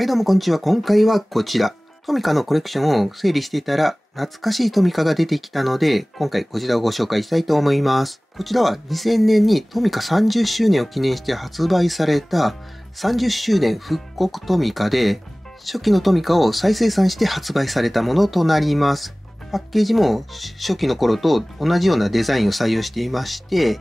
はい、どうもこんにちは。今回はこちら。トミカのコレクションを整理していたら、懐かしいトミカが出てきたので、今回こちらをご紹介したいと思います。こちらは2000年にトミカ30周年を記念して発売された30周年復刻トミカで、初期のトミカを再生産して発売されたものとなります。パッケージも初期の頃と同じようなデザインを採用していまして、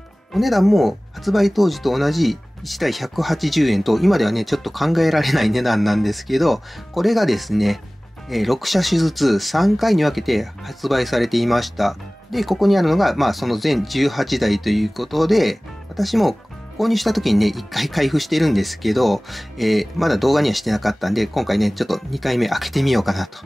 お値段も発売当時と同じ1台180円と、今ではね、ちょっと考えられない値段なんですけど、これがですね、え6車種ずつ3回に分けて発売されていました。で、ここにあるのが、まあ、その全18台ということで、私も購入した時にね、1回開封してるんですけど、えーまだ動画にはしてなかったんで、今回ね、ちょっと2回目開けてみようかなと。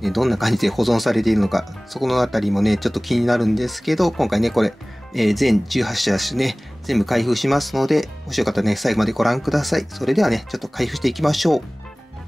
ね、どんな感じで保存されているのか、そこのあたりもね、ちょっと気になるんですけど、今回ね、これ、えー全18車種ね、全部開封しますので、もしよかったらね、最後までご覧ください。それではね、ちょっと開封していきましょう。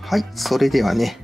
はい、それではね、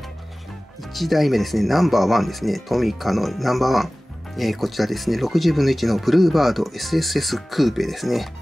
1台目ですね、ナンバーワンですね、トミカのナンバーワン。えーこちらですね、60分の1のブルーバード SSS クーペですね。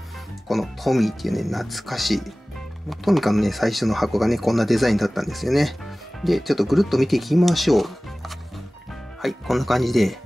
このトミーっていうね、懐かしい。トミカのね、最初の箱がね、こんなデザインだったんですよね。で、ちょっとぐるっと見ていきましょう。はい、こんな感じで、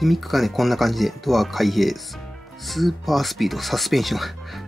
ギミックがね、こんな感じで、ドア開閉です。スーパースピード、サスペンション。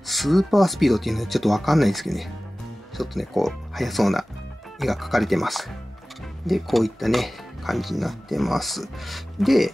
スーパースピードっていうのはちょっとわかんないんですけどね。ちょっとね、こう、速そうな絵が描かれてます。で、こういったね、感じになってます。で、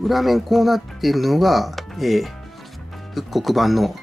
裏面こうなってるのが、えー復刻版の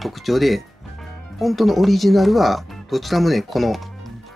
特徴で、本当のオリジナルは、どちらもね、この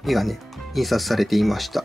絵がね、印刷されていました。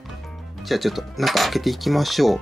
じゃあちょっと中開けていきましょう。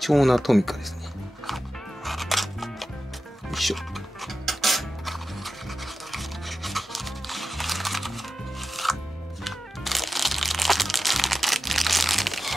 貴重なトミカですね。よいしょ。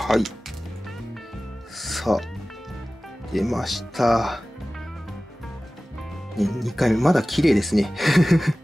はい。さあ、出ました。ね、2回目、まだ綺麗ですね。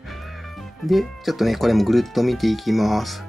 で、ちょっとね、これもぐるっと見ていきます。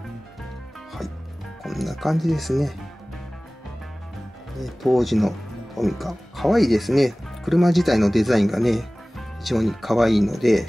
はい。こんな感じです。ね当時のトミカ。可愛いですね。車自体のデザインがね、非常に可愛いので、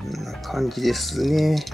こんな感じですね。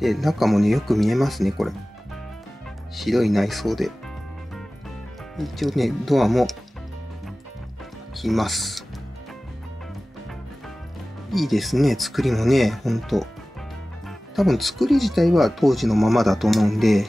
で、中もね、よく見えますね、これ。白い内装で。一応ね、ドアも開きます。いいですね、作りもね、ほんと。多分作り自体は当時のままだと思うんで、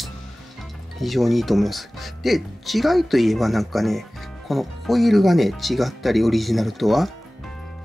非常にいいと思います。で、違いといえばなんかね、このホイールがね、違ったり、オリジナルとは。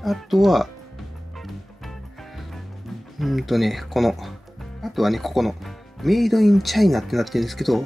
あとは、うんとね、この、あとはね、ここの、メイドインチャイナってなってるんですけど、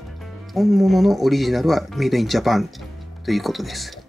本物のオリジナルはメイドインジャパンということです。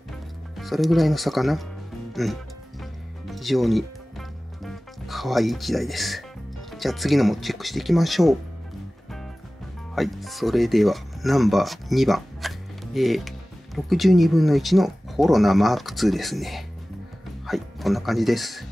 それぐらいの差かなうん。非常に可愛い一台です。じゃあ次のもチェックしていきましょう。はい。それでは、ナンバー2番。えー、62分の1のコロナマーク2ですね。はい。こんな感じです。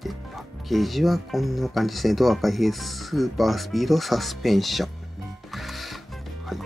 で、パッケージはこんな感じですね。ドア開閉、スーパースピード、サスペンション。はい。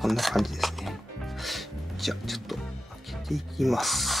こんな感じですね。じゃあ、ちょっと開けていきます。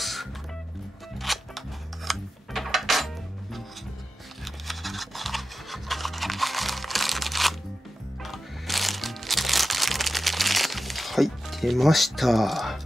ました。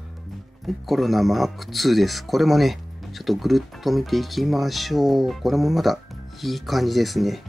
コロナマーク2です。これもね、ちょっとぐるっと見ていきましょう。これもまだいい感じですね。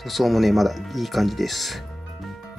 塗装もね、まだいい感じです。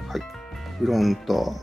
はい。フロント。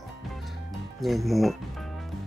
ね、もう、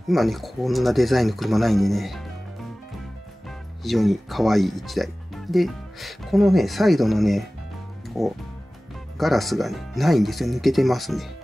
今ね、こんなデザインの車ないんでね、非常に可愛い一台。で、このね、サイドのね、こう、ガラスがね、ないんですよ。抜けてますね。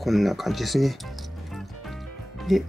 こんな感じですね。で、こ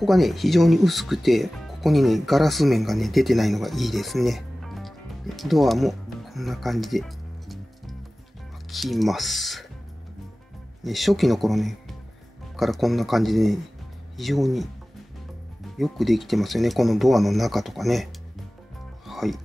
こがね、非常に薄くて、ここにね、ガラス面がね、出てないのがいいですね。ドアもこんな感じで開きます。ね、初期の頃ね、からこんな感じでね、非常によくできてますよね。このドアの中とかね。はい。で、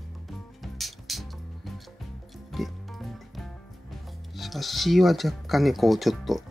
シャシーは若干ね、こうちょっと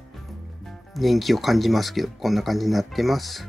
年季を感じますけど、こんな感じになってます。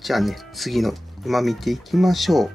じゃあね、次の馬見ていきましょう。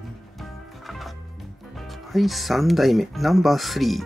はい、3代目、ナンバー3。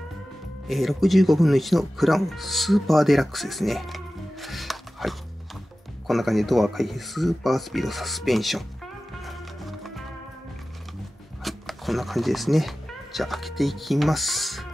えー、65分の1のクラウンスーパーデラックスですね。はい。こんな感じでドア開閉スーパースピードサスペンション。はい、こんな感じですね。じゃあ開けていきます。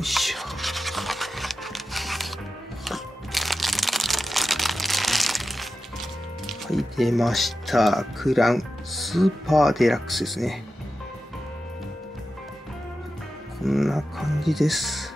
いしょ。はい、出ました。クランスーパーデラックスですね。こんな感じです。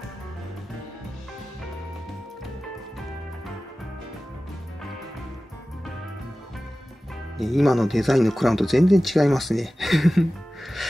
今のデザインのクラウンと全然違いますね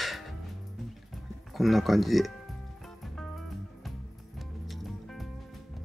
こんな感じで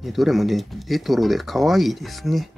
ね、どれもね、レトロで可愛いですね。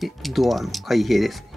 で、ドアの開閉ですね。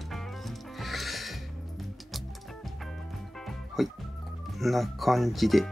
はい。こんな感じで。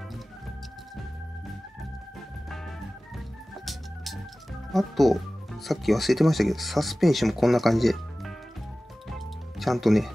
あと、さっき忘れてましたけど、サスペンションもこんな感じで、ちゃんとね、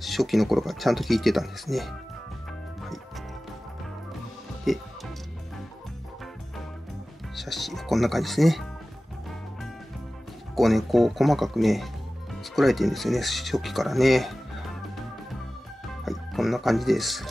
初期の頃からちゃんと聞いてたんですね。はい、で、写真、こんな感じですね。結構ね、こう細かくね、作られてるんですよね、初期からね。はい、こんな感じです。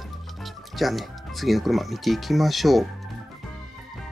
じゃあね、次の車見ていきましょう。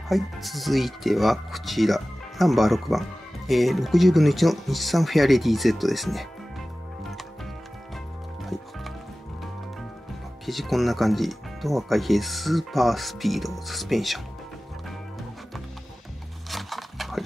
はい、続いてはこちら、ナンバー6番、えー、60分の1の日産フェアレディ Z ですね。生地こんな感じ。ドア開閉スーパースピードサスペンション。はい。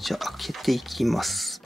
じゃあ開けていきます。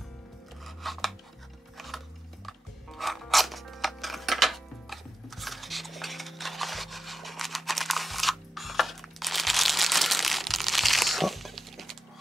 さあ、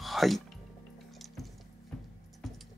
はい。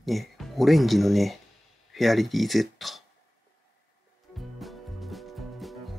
ね、オレンジのね、フェアリティ Z。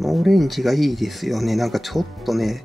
オレンジがいいですよね。なんかちょっとね、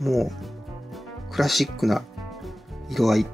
もう、クラシックな色合い。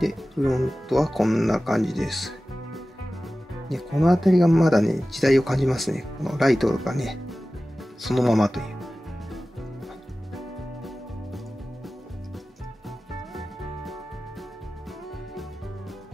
で、フロントはこんな感じです。ね、この辺りがまだね、時代を感じますね。このライトがね、そのままという。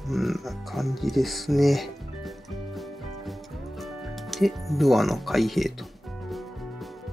こんな感じですね。で、ドアの開閉と。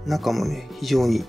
中もね、非常に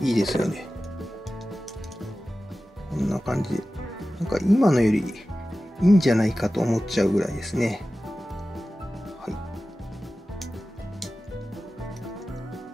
いいですよね。こんな感じで。なんか今のよりいいんじゃないかと思っちゃうぐらいですね。は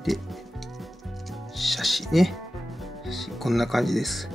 い。で、写真ね。こんな感じです。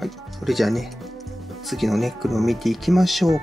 はい。それじゃあね、次のネックルを見ていきましょう。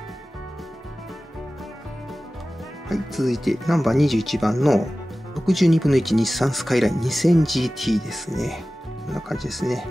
続いてナンバー21番の62分の1日産スカイライン 2000GT ですね。こんな感じですね。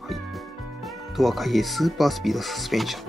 はい。ドア開閉スーパースピードサスペンション。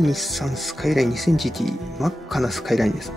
日産スカイライン 2000GT 真っ赤なスカイラインですね。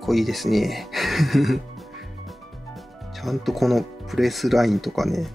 濃いいですね。ちゃんとこのプレスラインとかね、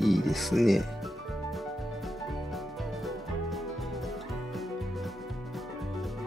いいですね。は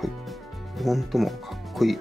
い。フロントもかっこいい。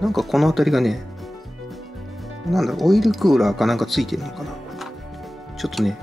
なんかこの辺りがね、なんだろう、オイルクーラーかなんかついてるのかな。ちょっとね、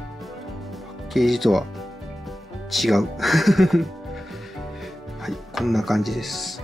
パッケージとは違う。はい、こんな感じです。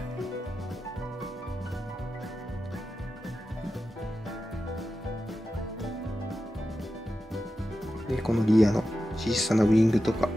で、このリアの小さなウィングとか、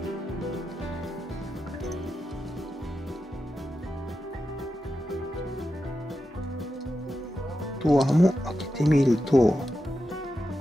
ドアも開けてみると、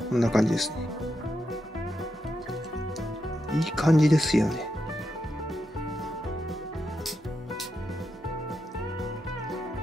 こんな感じですね。いい感じですよね。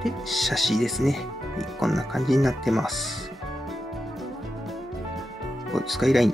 で、シャシーですね。はい、こんな感じになってます。スカイライン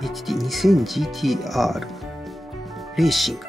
HT2000GTR レーシング。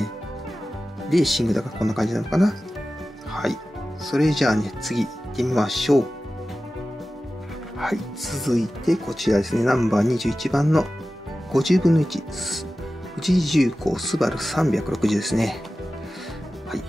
ね。レーシングだからこんな感じなのかな。はい。それじゃあね、次行ってみましょう。はい。続いてこちらですね。ナンバー21番の50分の1。富士重工スバル360ですね。はい。こ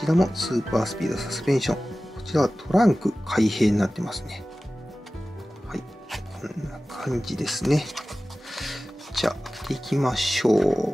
ちらもスーパースピードサスペンション。こちらはトランク開閉になってますね。はい。こんな感じですね。じゃあ、開けていきましょう。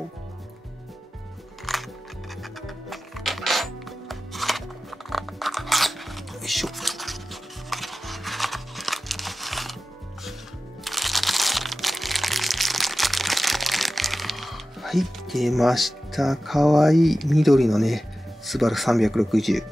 出ました。かわいい緑のね、スバル360。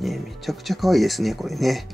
ね、めちゃくちゃかわいいですね、これね。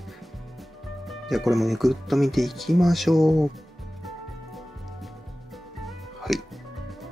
ではこれもね、ぐっと見ていきましょう。はい。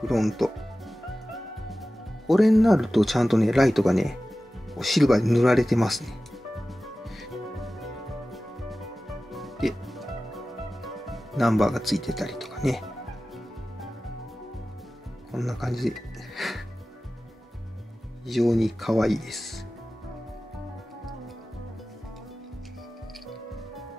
フロント。これになるとちゃんとね、ライトがね、シルバーに塗られてますね。で、ナンバーがついてたりとかね。こんな感じで非常に可愛いです。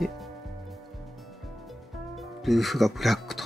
で、ルーフがブラックと。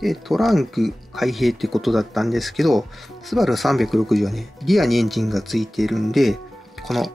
で、トランク開閉ってことだったんですけど、スバル360はね、リアにエンジンがついているんで、この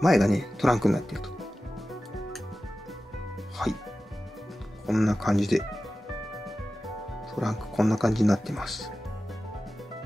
前がね、トランクになってると。はい。こんな感じでトランクこんな感じになってます。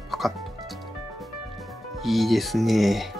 パカッと。いいですね。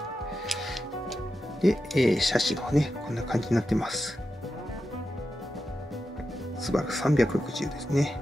で、えー、シャシの方ね、こんな感じになってます。スバル360ですね。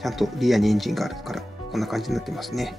ちゃんとリアにエンジンがあるから、こんな感じになってますね。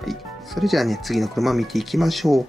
はい。それじゃあね、次の車見ていきましょう。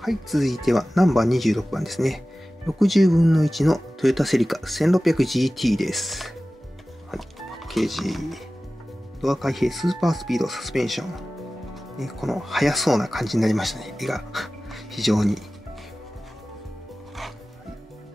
はい、続いてはナンバー26番ですね。60分の1のトヨタセリカ 1600GT です。はい、パッケージ。ドア開閉スーパースピードサスペンション。ね、この速そうな感じになりましたね。絵が非常に。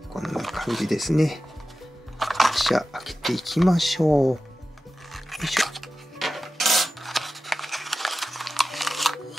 こんな感じですね。じゃあ開けていきましょう。よいしょ。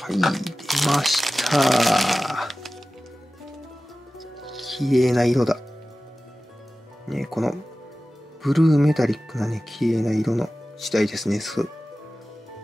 はい、出ました。綺麗な色だ。ね、このブルーメタリックなね、綺麗な色の次第ですね。す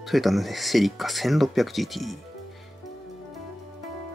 トヨタのね、セリカ 1600GT。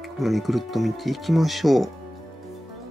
これもね、ぐるっと見ていきましょう。こ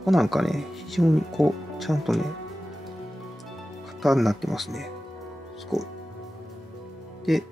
こなんかね、非常にこう、ちゃんとね、型になってますね。すごい。で、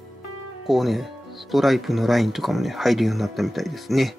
こうね、ストライプのラインとかもね、入るようになったみたいですね。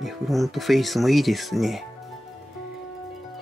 ね、フロントフェイスもいいですね。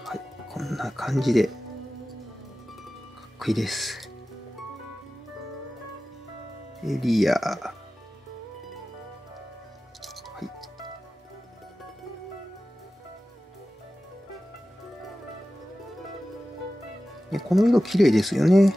はい、こんな感じで、かっこいいです。エリア。はい。ね、この色綺麗ですよね。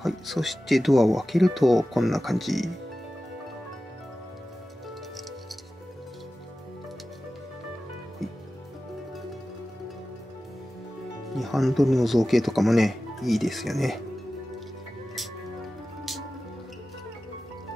はい。そしてドアを開けると、こんな感じ。ハンドルの造形とかもね、いいですよね。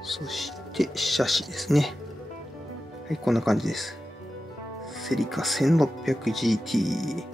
そして、シャシですね。はい、こんな感じです。セリカ 1600GT。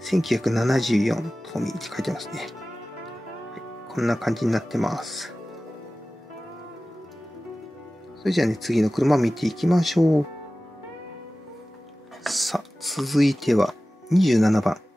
1974トミーって書いてますね。はい、こんな感じになってます。それじゃあね、次の車見ていきましょう。さあ、続いては27番。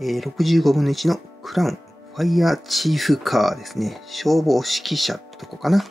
えー、65分の1のクラウンファイヤーチーフカーですね。消防指揮者ってとこかな。は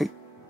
い。あ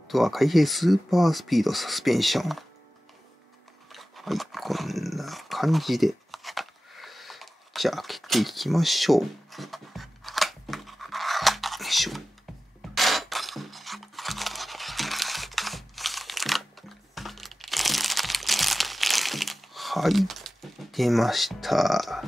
とは開閉スーパースピードサスペンション。はい。こんな感じで。じゃあ開けていきましょう。よいしょ。はい、出ました。は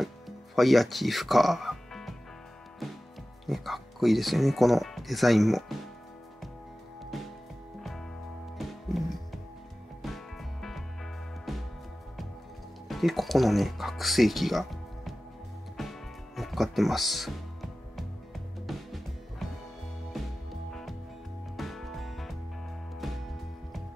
い、ファイヤーチーフか。ね、かっこいいですよね、このデザインも。で、ここのね、拡声器が乗っかってます。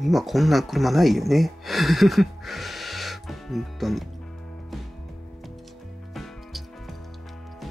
今こんな車ないよね。本当に。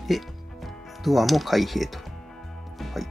で、ドアも開閉と。はい。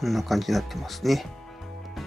こんな感じになってますね。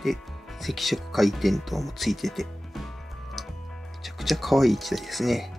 で、赤色回転灯もついてて、めちゃくちゃ可愛い一台ですね。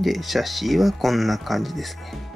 で、シャシーはこんな感じですね。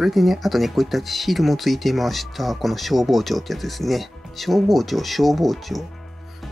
それでね、あとね、こういったシールもついてました。この消防庁ってやつですね。消防庁、消防庁。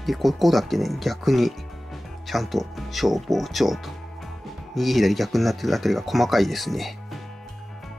で、ここだけね、逆に、ちゃんと消防庁と。右左逆になってるあたりが細かいですね。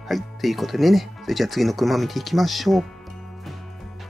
はい。ということでね、それじゃあ次の車見ていきましょう。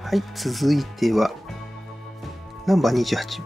はい、続いては、ナンバー28、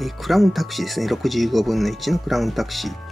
えー、クラウンタクシーですね。65分の1のクラウンタクシー。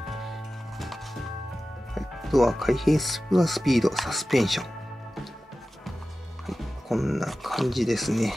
はい、ドア開閉スプアスピードサスペンション。はい、こんな感じですね。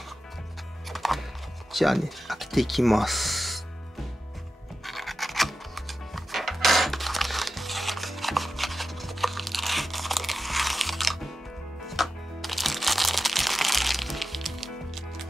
じゃあね、開けていきます。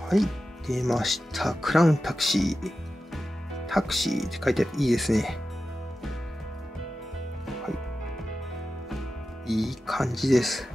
はい、出ました。クラウンタクシー。タクシーって書いてある。いいですね。いい感じです。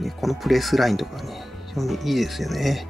ね、このプレスラインとかね、非常にいいですよね。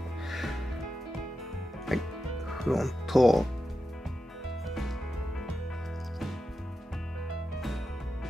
はい。フロント。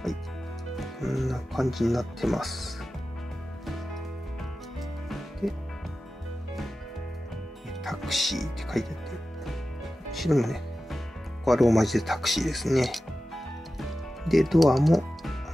はい。こんな感じになってます。でタクシーって書いてあって、後ろもね、ここはローマ字でタクシーですね。で、ドアも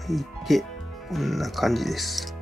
開いて、こんな感じです。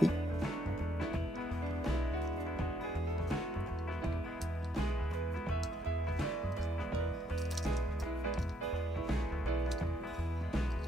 はい。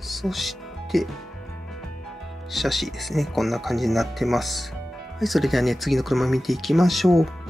そして、シャシーですね。こんな感じになってます。はい、それではね、次の車見ていきましょう。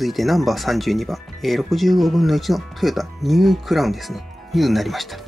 続いてナンバー32番、えー、65分の1のトヨタニュークラウンですね。ニューになりました。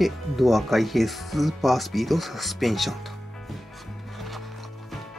で、ドア開閉スーパースピードサスペンションと。は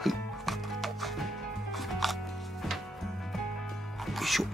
い。よいしょ。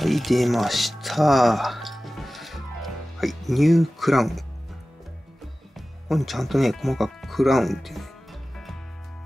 はい、出ました。はい、ニュークラウン。ここにちゃんとね、細かくクラウンってね、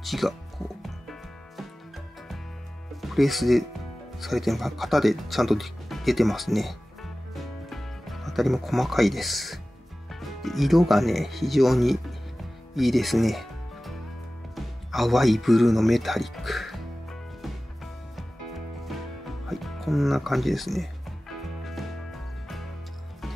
字がこう、プレスでされてるのか、型でちゃんと出てますね。あたりも細かいです。色がね、非常にいいですね。淡いブルーのメタリック。はいこんな感じですね。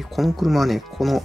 この車はね、この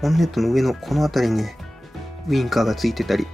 ボンネットの上のこの辺りにね、ウインカーがついてたり、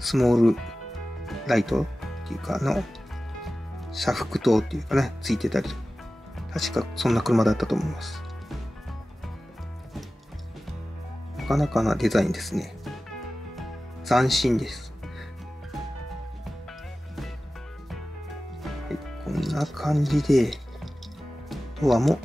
スモールライトっていうか、の、車腹灯っていうかね、ついてたり、確かそんな車だったと思います。なかなかなデザインですね。斬新です。こんな感じで、ドアも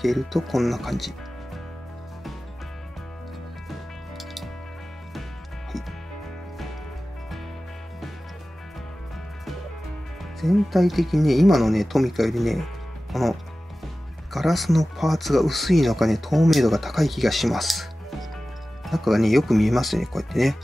けるとこんな感じ。全体的にね、今のね、トミカよりね、このガラスのパーツが薄いのかね、透明度が高い気がします。中がね、よく見えますよね、こうやってね。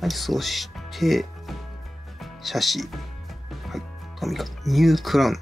はい、そして、シャシー。はい。トミカ、ニュークラウン。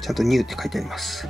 ちゃんとニューって書いてあります。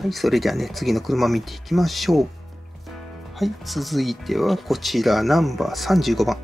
はい、それではね、次の車見ていきましょう。はい、続いてはこちら、ナンバー35番。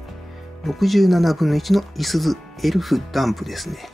67分の1のイスズエルフダンプですね。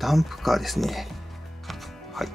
ダンプカーですね。はい。こ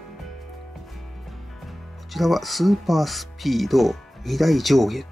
ちらはスーパースピード2台上下。は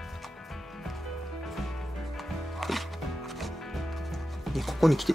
い。ここに来て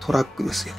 トラックですよ。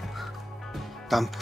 ダンプ。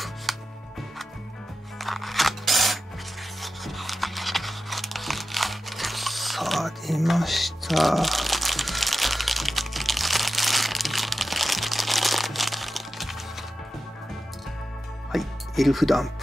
あ、出ました。はい、エルフダンプ。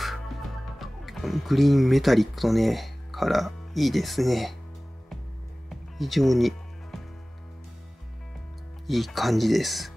グリーンメタリックのね、カラー、いいですね。非常にいい感じです。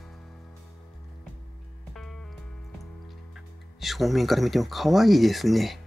正面から見ても可愛いですね。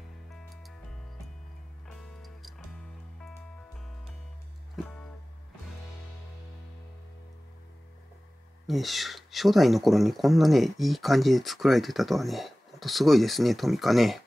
ね、初代の頃にこんなね、いい感じで作られてたとはね、ほんとすごいですね、トミカね。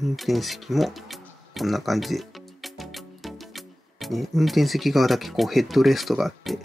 運転席もこんな感じで。ね、運転席側だけこうヘッドレストがあって、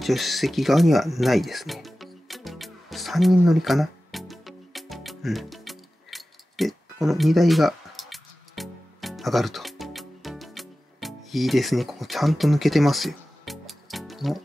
助手席側にはないですね。3人乗りかなうん。で、この荷台が上がると。いいですね。ここちゃんと抜けてますよ。の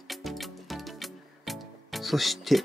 そして、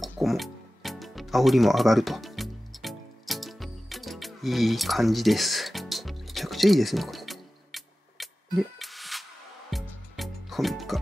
ここも、煽りも上がると。いい感じです。めちゃくちゃいいですね、これ。で、トミカ。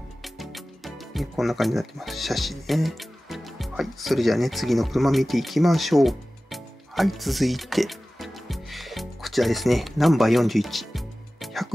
ね、こんな感じになってます。写真ね。はい。それじゃあね、次の車見ていきましょう。はい。続いて、こちらですね。ナンバー41。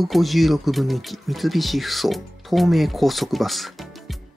156分の1。三菱ふそう。透明高速バス。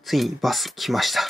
ついにバス来ました。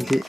で、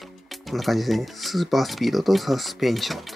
こんな感じですね。スーパースピードとサスペンションと。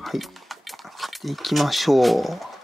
はい。開けていきましょう。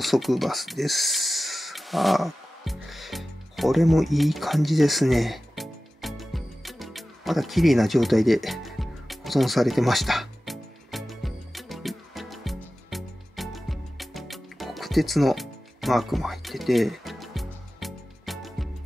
高速バスです。ああ、これもいい感じですね。まだ綺麗な状態で保存されてました。国鉄のマークも入ってて、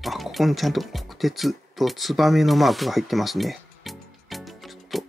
あ、ここにちゃんと国鉄とツバメのマークが入ってますね。ちょっ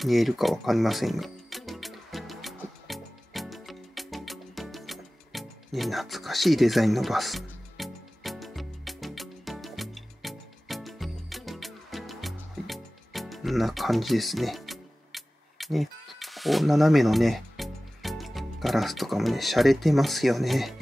と見えるかわかりませんが。ね、懐かしいデザインのバス。こんな感じですね。ね、こう斜めのね、ガラスとかもね、洒落てますよね。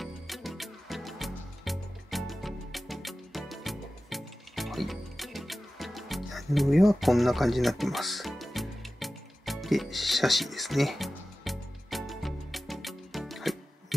はい。屋の上はこんな感じになってます。で、シャシーですね。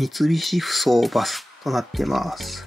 三菱ふそうバスとなってます。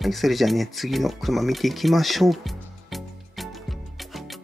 はい、それじゃあね、次の車見ていきましょう。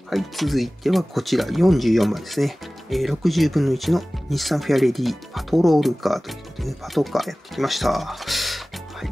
はい、続いてはこちら44番ですね。えー、60分の1の日産フェアレディパトロールカーということでね、パトカーやってきました。はい。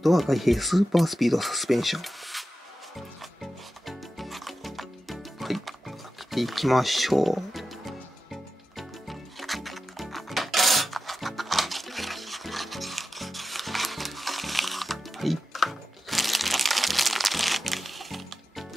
ドア外閉スーパースピードサスペンション。はい。開けていきましょう。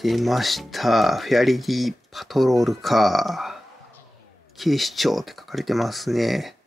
出ました。フェアリディパトロールカー。警視庁って書かれてますね。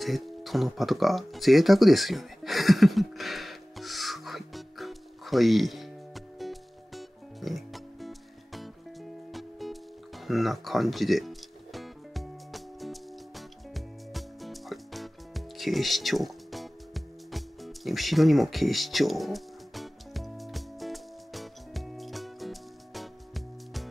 Z のパトカー。贅沢ですよね。すごい。かっこいい。ね、こんな感じで。はい、警視庁。後ろにも警視庁。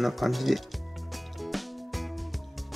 んな感じで、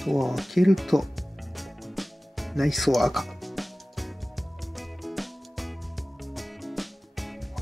ドアを開けると、内装は赤。は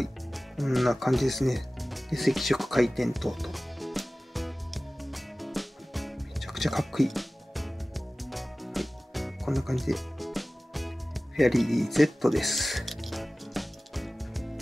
い。こんな感じですね。で、赤色回転灯と。めちゃくちゃかっこいい。はい。こんな感じで、フェアリー Z です。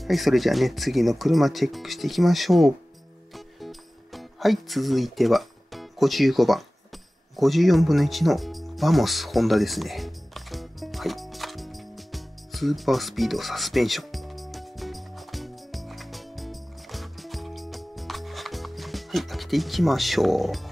はい、それじゃあね、次の車チェックしていきましょう。はい、続いては、55番。54分の1のバモスホンダですね。はい。スーパースピードサスペンション。はい、開けていきましょう。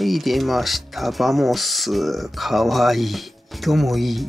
はい、出ました。バモス。かわいい。色もいい。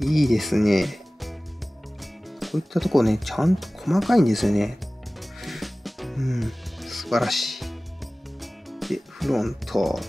いいですね。こういったとこね、ちゃんと細かいんですよね。うん、素晴らしい。で、フロント。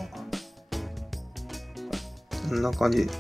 こんな感じで。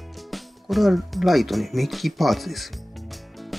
これはライトね、メッキパーツです。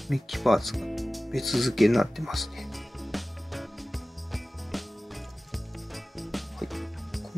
メッキパーツが別付けになってますね。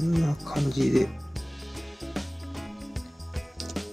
んな感じで、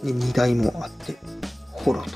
で荷台もあって、ホロと。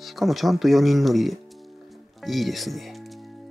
しかもちゃんと4人乗りで、いいですね。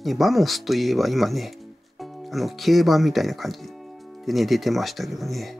ねバモスといえば今ね、あの、競馬みたいな感じでね、出てましたけどね。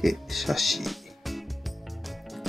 で、シャシー。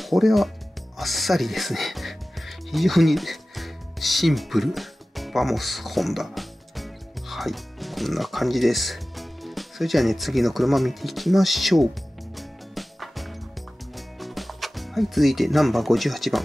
これはあっさりですね。非常にシンプル。バモスホンダ。はい。こんな感じです。それじゃあね、次の車見ていきましょう。はい、続いてナンバー58番。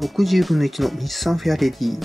60分の1の日産フェアレディ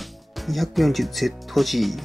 240ZG。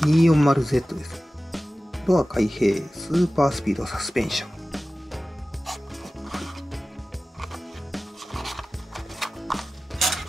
240Z です。ドア開閉、スーパースピードサスペンション。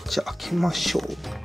じゃあ開けましょう。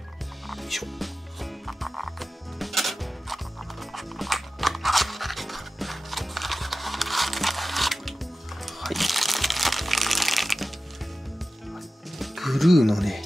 ブルーのね、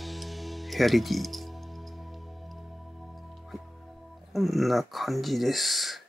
フェアリティ。こんな感じです。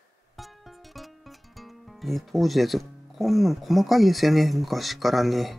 ね、当時のやつ、こんな細かいですよね、昔からね。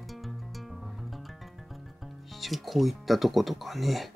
一応こういったとことかね。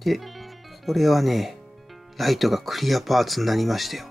で、これはね、ライトがクリアパーツになりましたよ。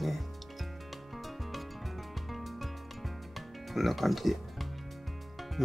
ね。こんな感じで。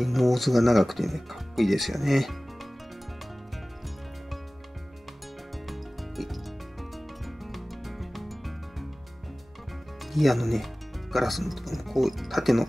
ノーズが長くてね、かっこいいですよね。リアのね、ガラスのところにこう縦の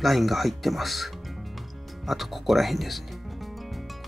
ラインが入ってます。あとここら辺ですね。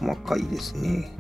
細かいですね。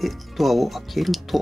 で、ドアを開けると、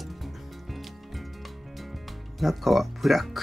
中はブラック。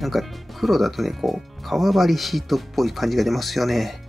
なんか黒だとね、こう、革張りシートっぽい感じが出ますよね。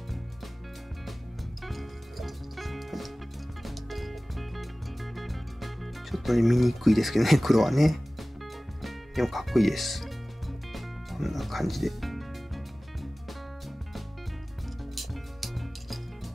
ちょっとね、見にくいですけどね、黒はね。でもかっこいいです。こんな感じで。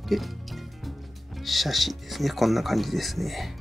で、シャシですね。こんな感じですね。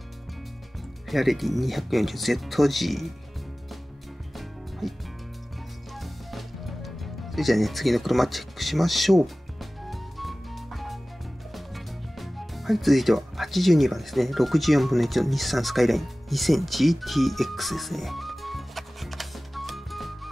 フェアレディ 240ZG。じゃあね、次の車チェックしましょう。はい、続いては82番ですね。64分の1の日産スカイライン 2000GTX ですね。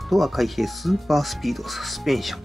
ドア開閉スーパースピードサスペンション。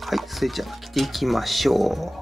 はい、それじゃあ開けていきましょう。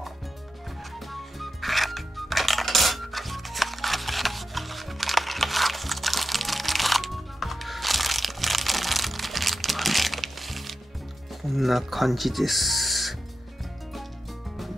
な感じです。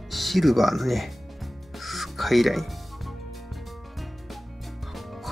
シルバーのね、スカイライン。かっ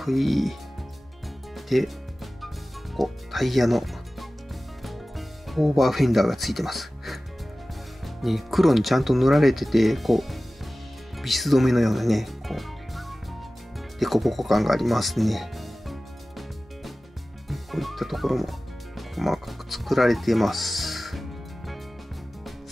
こいい。で、こう、タイヤのオーバーフェンダーがついてます。ね、黒にちゃんと塗られてて、こう、ビス止めのようなね、こう、デコボコ感がありますね。こういったところも細かく作られています。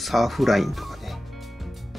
サーフラインとかね、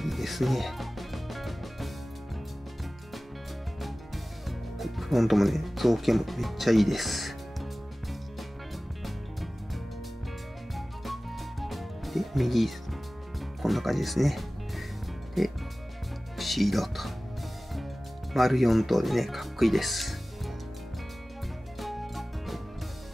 いいですね。フロントもね、造形もめっちゃいいです。で、右、こんな感じですね。で、シードと。丸4頭でね、かっこいいです。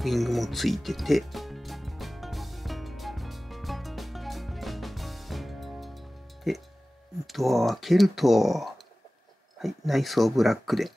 ウィングもついてて、ドアを開けると、はい、内装ブラックで、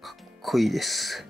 かっこいいです。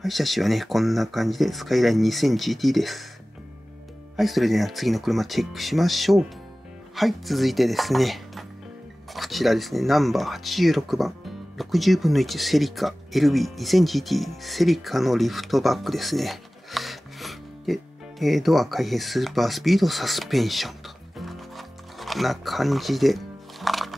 はい、車種はね、こんな感じで、スカイライン 2000GT です。はい、それでは次の車チェックしましょう。はい、続いてですね、こちらですね、ナンバー86番、60分の1セリカ LB2000GT セリカのリフトバックですね。で、えドア開閉スーパースピードサスペンションと。こんな感じで、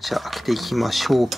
じゃあ開けていきましょう。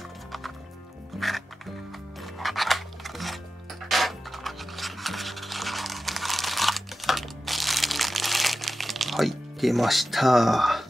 はい出ました。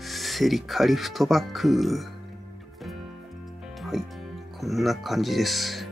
セリカリフトバック。んな感じです。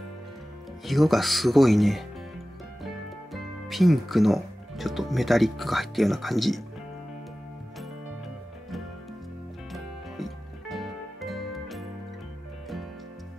色がすごいね。ピンクのちょっとメタリックが入ったような感じ。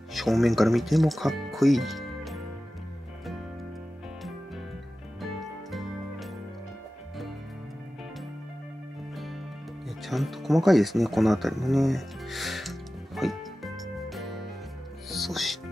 正面から見てもかっこいい。ちゃんと細かいですね、この辺りもね。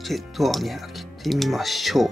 そして、ドアね、開けてみましょう。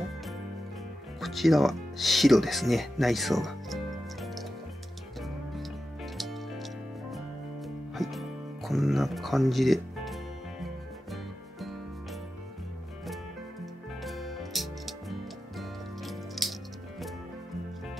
こちらは白ですね、内装が。はい。こんな感じで。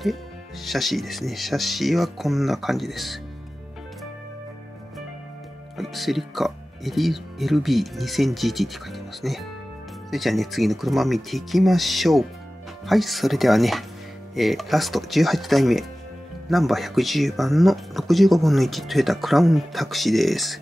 で、シャシーですね。シャシーはこんな感じです。はいセリカ LB2000GT って書いてますね。それじゃあね、次の車見ていきましょう。はい、それではね、えー、ラスト18代目、ナンバー110番の65分の1トヨタクラウンタクシーです。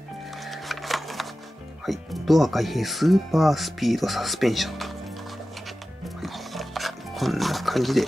はい、ドア開閉スーパースピードサスペンション。はい、こんな感じで、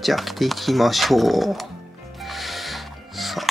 じゃあ開けていきましょう。さあ、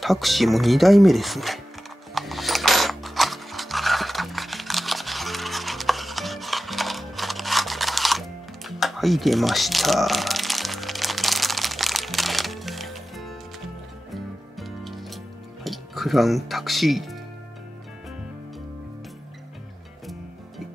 タクシーも2台目ですね。はい、出ました。はい、クラウンタクシー。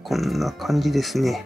こんな感じですね。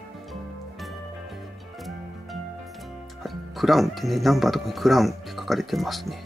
はい、クラウンってね、ナンバーとかにクラウンって書かれてますね。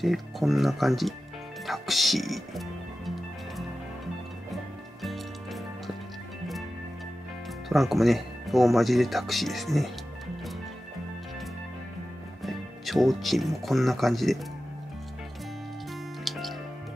で、こんな感じ。タクシー。トランクもね、ローマ字でタクシーですね。提灯もこんな感じで。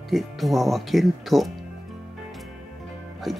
で、ドアを開けると、はい、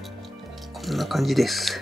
こんな感じです。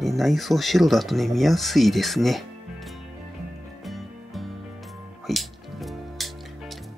ね、内装白だとね、見やすいですね。はい。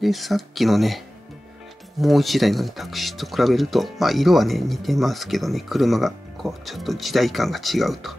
で、さっきのね、もう一台の、ね、タクシーと比べると、まあ色はね、似てますけどね、車がこう、ちょっと時代感が違うと。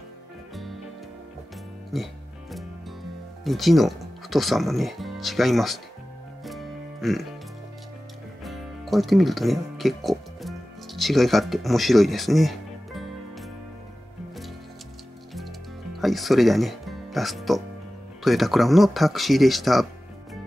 ね。字の太さもね、違いますね。うん。こうやって見るとね、結構違いがあって面白いですね。はい、それではね、ラスト、トヨタクラウンのタクシーでした。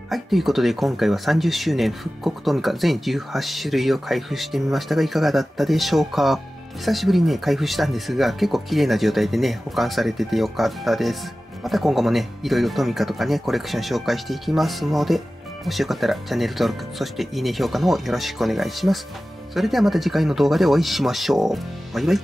はい、ということで今回は30周年復刻トミカ全18種類を開封してみましたがいかがだったでしょうか？久しぶりにね、開封したんですが、結構綺麗な状態でね、保管されててよかったです。また今後もね、いろいろトミカとかね、コレクション紹介していきますので、もしよかったらチャンネル登録、そしていいね評価の方よろしくお願いします。それではまた次回の動画でお会いしましょう。バイバイ。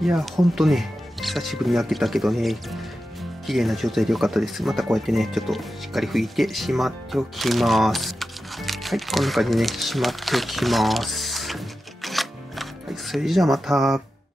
いや、ほんとね、久しぶりに開けたけどね、綺麗な状態でよかったです。またこうやってね、ちょっとしっかり拭いてしまっておきます。はい、こんな感じでね、しまっておきます。はい、それじゃあまた。